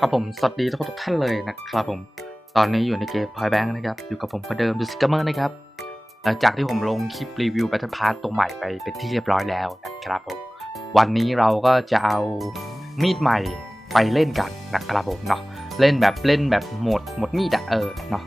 ครับผม สวัสดีทุกทุกท่านเลยนะครับผม ตอนนี้อยู่ในเกม Point Bank นะครับ อยู่กับผมคนเดิมดูสกัมเมอร์นะครับ หลังจากที่ผมลงคลิปรีวิว Battle Pass ตัวใหม่ไปเป็นที่เรียบร้อยแล้วนะครับผม วันนี้เราก็จะเอามีดใหม่ไปเล่นกันนะครับผมเนาะ เล่นแบบเล่นแบบหมดหมดมีดอะเออเนาะ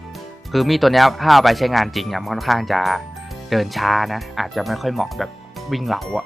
คือมีดตัวเนี้ยถ้าเอาไปใช้งานจริงอะมันค่อนข้างจะเดินช้านะ อาจจะไม่ค่อยเหมาะแบบวิ่งเหลาอะ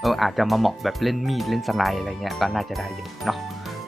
เอออาจจะมาเหมาะแบบเล่นมีดเล่นสไนด์อะไรเงี้ยก็น่าจะได้อยู่เนาะ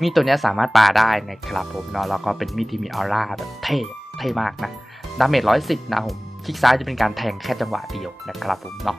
มีดตัวนี้สามารถปาได้นะครับผมเนาะแล้วก็เป็นมีดที่มีออร่าแบบเท่เท่มากนะดาเมจร้อยสิบนะผมคลิกซ้ายจะเป็นการแทงแค่จังหวะเดียวนะครับผมเนาะ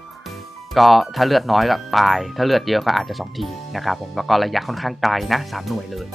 ก็ถ้าเลือดน้อยก็ตาย ถ้าเลือดเยอะก็อาจจะ 2 ทีนะครับผมแล้วก็ระยะค่อนข้างไกลนะ3หน่วยเลย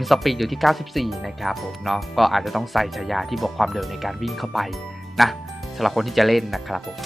M Speed อยู่ที่ 94 นะครับผมเนาะก็อาจจะต้องใส่ฉายาที่บวกความเร็วในการวิ่งเข้าไปนะสำหรับคนที่จะเล่นนะครับผม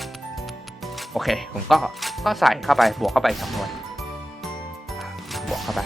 โอเค ผมก็ก็ใส่เข้าไปบวกเข้าไปสองหน่วยบวกเข้าไป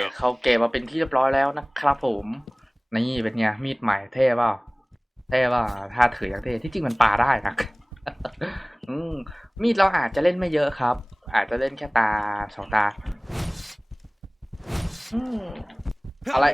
อเข้าเกมมาเป็นที่เรียบร้อยแล้วนะครับผม นี่เป็นไงมีดใหม่เท่เปล่าเท่เปล่าถ้าถืออย่างเท่ที่จริงมันปาได้นะอืมมีดเราอาจจะเล่นไม่เยอะครับ อาจจะเล่นแค่ตาสองตาอะไร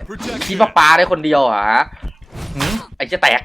คิดว่าปาได้คนเดียวอฮะไอ้จะแตก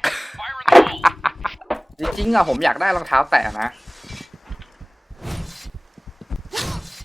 จริงๆอะผมอยากได้รองเท้าแตะนะ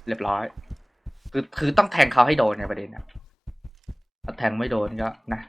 เรียบร้อย คือคือต้องแทงเขาให้โดนในประเด็นอะถ้าแทงไม่โดนก็นะ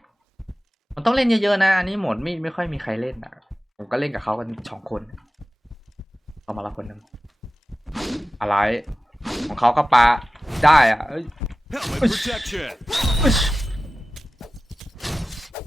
มันต้องเล่นเยอะๆนะอันนี้หมดไม่ไม่ค่อยมีใครเล่นอะผมก็เล่นกับเขากันสองคนเอามาละคนหนึ่งอะไร ของเขาก็ปาได้อะเอ้ย Helmet protection.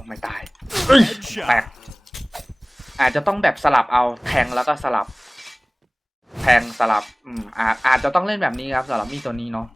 ไม่ตายแต Headshot. กอาจจะต้องแบบสลับเอาแทงแล้วก็สลับ แทงสลับ อืมอาจอาจจะต้องเล่นแบบนี้ครับสำหรับมีดตัวนี้เนาะ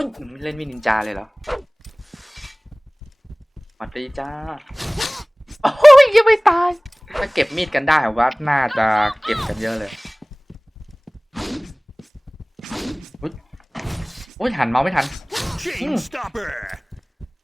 อ้ยเล่นมีดนินจาเลยเหรอมาดีจ้า โอ้ยยังไม่ตาย ถ้าเก็บมีดกันได้ผมว่าน่าจะเก็บกันเยอะเลยอุ๊ยโอ้ยหันเมาส์ไม่ทัน Chain stopper.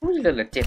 อุ้ยเหลือเหลือเจ็ด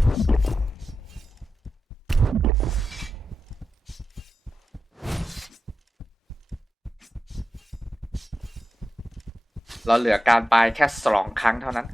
เราเหลือการปลายแค่สองครั้งเท่านั้น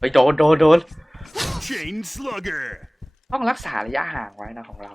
ไปโดนโดนโดน Chain slugger. ต้องรักษาระยะห่างไว้นะของเรา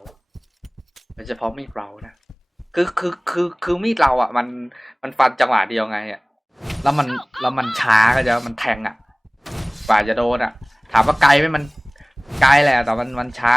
โดยเฉพาะมีดเรานะ คือคือคือคือมีดเราอะ มันมันฟันจังหวะเดียวไงอะแล้วมันแล้วมันช้าก็จะมันแทงอะกว่าจะโดนอะ ถามว่าไกลไหมมันไกลแหละแต่มันมันช้า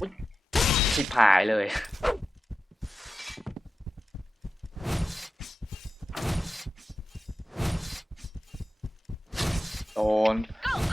อุ๊ยชิบหายเลย น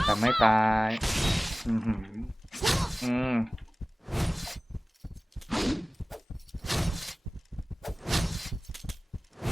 แต่ไม่ตาย อือหืออืม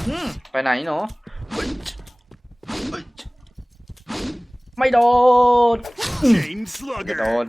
อืมไปไหนเนาะไม่โดน Chain จะโด slugger. น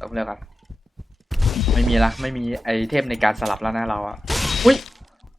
ต้องเลือกครับ ไม่มีละไม่มีไอเทมในการสลับแล้วนะเราอะอุ้ย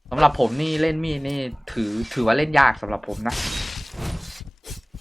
สำหรับผมนี่เล่นมีดนี่ถือถือว่าเล่นยากสำหรับผมนะ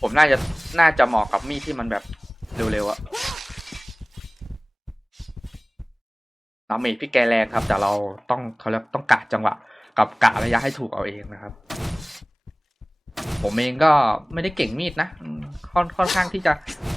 ผมน่าจะน่าจะเหมาะกับมีดที่มันแบบเร็วๆอะน้ำเมจพี่แกแรงครับ แต่เราต้องเขาเรียกต้องกะจังหวะ กับกะระยะให้ถูกเอาเองนะครับ ผมเองก็ไม่ได้เก่งมีดนะอืมค่อนค่อนข้างที่จะ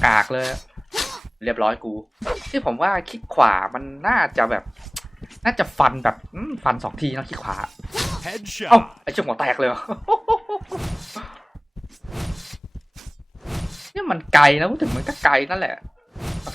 กากเลย เรียบร้อยกู ที่ผมว่าคลิกขวามันน่าจะแบบ น่าจะฟันแบบอืมฟันสองทีนะคลิกขวาเอ้า Headshot. ไอเจ้าหัวแตกเลยี่มันไกลนะพูดถึงมันก็ไกลนั่นแหละ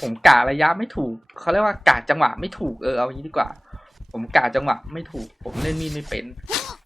ผมกะระยะไม่ถูกเขาเรียกว่ากะจังหวะไม่ถูกเออเอางี้ดีกว่า ผมกะจังหวะไม่ถูก ผมเล่นมีดไม่เป็น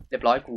เรียบร้อยกู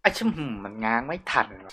ไอ้ชิมหมันง้างไม่ทันหรอ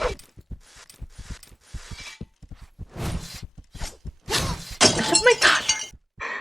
ไอ้ชิมไม่ทัน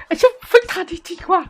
ไอ้ชิมไม่ทันจริงๆว่ะ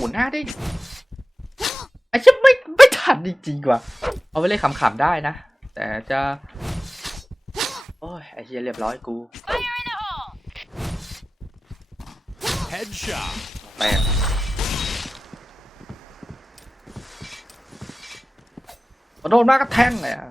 โอ้โหหน้าได้ไอ้ชิมไม่ไม่ทันจริงๆว่ะ เอาไว้เล่นขำๆได้นะ แต่จะ โอ้ย ไอ้เฮียเรียบร้อยกู Headshot. แตกโดนมากก็แท่งเลยอะ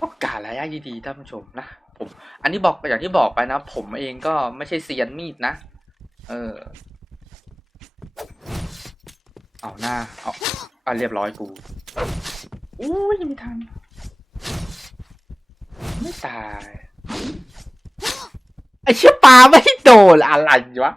โอกาสระยะดีๆท่านผู้ชมนะผม อันนี้บอกอย่างที่บอกไปนะ ผมเองก็ไม่ใช่เซียนมีดนะ เออ เอาหน้า เอาอะเรียบร้อยกูอุ้ยยังไม่ทันไม่ตายไอเชี่ยปลาไม่โดนอะไรวะ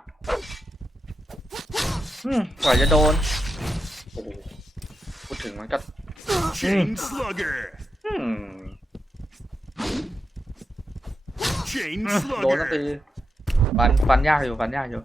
อืมกว่าจะโดนโอ้โหพูดถึงมันก็ Chain Slugger. อืม Chain โดนสักที Slugger. ฟันฟันยากอยู่ฟันยากอยู่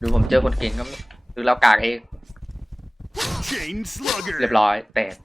ดูผมเจอคนเก่งก็ไม่หรือเรากากเอง Chain Slugger. เรียบร้อย แตก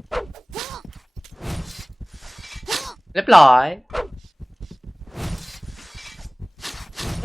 เรียบร้อย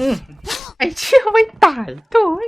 อืมไอเชี่ยไม่ตายโถ่ย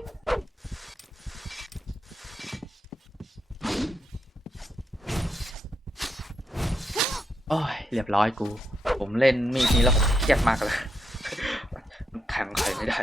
โอ้ย เรียบร้อยกู ผมเล่นมีดนี้แล้วผมเครียดมากเลยมันแทงใครไม่ได้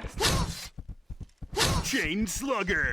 Chain Slugger.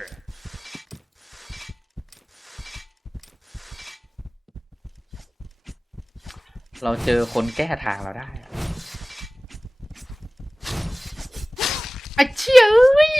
เราเจอคนแก้ทางเราได้อะไอ้เชี่ยเอ้ย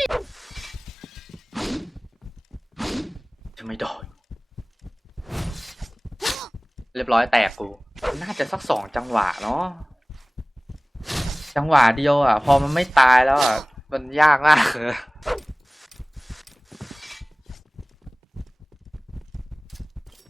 จะไม่โดนเรียบร้อยแตกกู น่าจะสักสองจังหวะเนาะ จังหวะเดียวอะ พอมันไม่ตายแล้วอะ มันยากมากเลย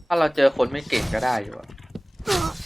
ถ้าเราเจอคนไม่เก่งก็ได้อยู่อะ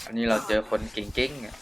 อันนี้เราเจอคนเก่งๆอะ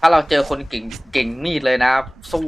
ถ้าเราเจอคนเก่งเก่งมีดเลยนะ สู้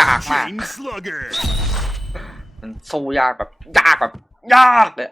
ยากมาก Chain Slugger. มันสู้ยากแบบยากแบบยากเลย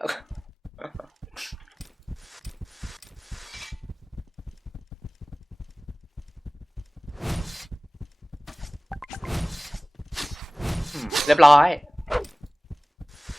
อืมเรียบร้อย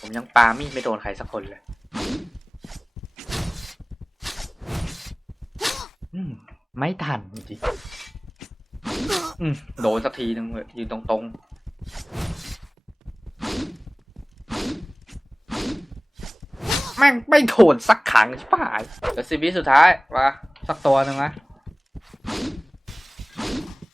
ผมยังปามีดไม่โดนใครสักคนเลย อืม ไม่ทันจริงๆอืมโดนสักทีนึงเลยยืนตรงๆ แม่งไม่โดนสักครั้งใช่ปะเดี๋ยวสิบวิสุดท้ายมาสักตัวหนึ่งนะ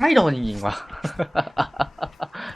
ไม่โดนจริงๆวะ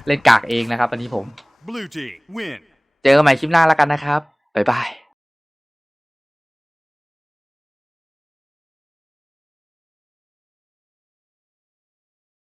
เล่นกากเองนะครับอันนี้ผม Blue team win. เจอกันใหม่คลิปหน้าแล้วกันนะครับ บ๊ายบาย